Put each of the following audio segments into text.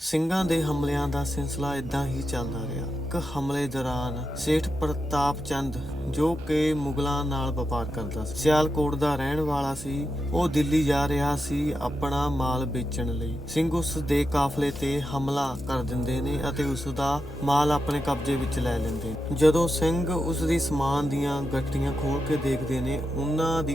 ਸਿੰਘਾਂ ਦੇ ਹਮਲਿਆਂ ਦਾ ਸਿਲਸਿਲਾ ਇਦਾਂ ਹੀ ਚੱਲਦਾ ਰਿਹਾ। ਇੱਕ ਹਮਲੇ ਦੌਰਾਨ ਸੇਠ ਪ੍ਰਤਾਪ ਚੰਦ, ਜੋ ਕਿ ਮੁਗਲਾਂ ਨਾਲ ਵਪਾਰ ਕਰਦਾ ਸੀ, ਸਿਆਲਕੋਟ ਦਾ ਰਹਿਣ ਵਾਲਾ ਸੀ, ਉਹ ਦਿੱਲੀ ਜਾ ਰਿਹਾ ਸੀ ਆਪਣਾ ਮਾਲ ਵੇਚਣ ਲਈ। ਸਿੰਘ ਉਸ ਦੇ ਕਾਫਲੇ ਤੇ ਹਮਲਾ ਕਰ ਦਿੰਦੇ ਨੇ ਅਤੇ ਉਸ ਦਾ ਮਾਲ ਆਪਣੇ ਕਬਜ਼ੇ ਵਿੱਚ ਲੈ ਲੈਂਦੇ ਨੇ। ਜਦੋਂ ਸਿੰਘ ਉਸ ਦੀ ਸਮਾਨ ਦੀਆਂ ਗੱਠੀਆਂ ਖੋਲ ਕੇ ਦੇਖਦੇ ਨੇ, ਉਹਨਾਂ ਦੀ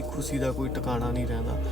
ਖੁਸ਼ੀ ਦਾ ਕੋਈ ਟਿਕਾਣਾ ਨਹੀਂ ਰਹਿੰਦਾ।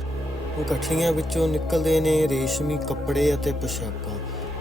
ਗੱਠੜੀਆਂ ਵਿੱਚੋਂ ਨਿਕਲਦੇ ਨੇ ਰੇਸ਼ਮੀ ਕੱਪੜੇ ਅਤੇ ਪੋਸ਼ਾਕਾਂ।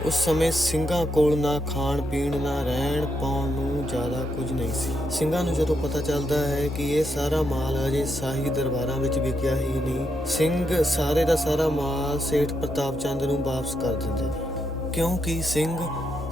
ਉਸ ਸਮੇਂ ਸਿੰਘਾਂ ਕੋਲ ਨਾ ਖਾਣ ਪੀਣ, ਨਾ ਰਹਿਣ ਪਾਉਣ ਨੂੰ ਜ਼ਿਆਦਾ ਕੁਝ ਨਹੀਂ ਸੀ। ਸਿੰਘਾਂ ਨੂੰ ਜਦੋਂ ਪਤਾ ਚੱਲਦਾ ਹੈ ਕਿ ਇਹ ਸਾਰਾ ਮਾਲ ਅਜੇ ਸ਼ਾਹੀ ਦਰਬਾਰਾਂ ਵਿੱਚ ਵਿਕਿਆ ਹੀ ਨਹੀਂ, ਸਿੰਘ ਸਾਰੇ ਦਾ ਸਾਰਾ ਮਾਲ ਸੇਠ ਪ੍ਰਤਾਪ ਚੰਦ ਨੂੰ ਵਾਪਸ ਕਰ ਦਿੰਦੇ ਨੇ। ਕਿਉਂਕਿ ਸਿੰਘ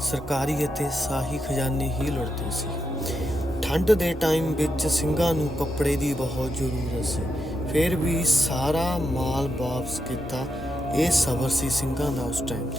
ਸਰਕਾਰੀ ਅਤੇ ਸ਼ਾਹੀ ਖਜ਼ਾਨੇ ਹੀ ਲੁੱਟਦੇ ਸੀ। ਠੰਡ ਦੇ ਟਾਈਮ ਵਿੱਚ ਸਿੰਘਾਂ ਨੂੰ ਕੱਪੜੇ ਦੀ ਬਹੁਤ ਜ਼ਰੂਰਤ ਸੀ। ਫਿਰ ਵੀ ਸਾਰਾ ਮਾਲ ਵਾਪਸ ਕੀਤਾ, ਇਹ ਸਬਰ ਸੀ ਸਿੰਘਾਂ ਦਾ ਉਸ ਟਾਈਮ।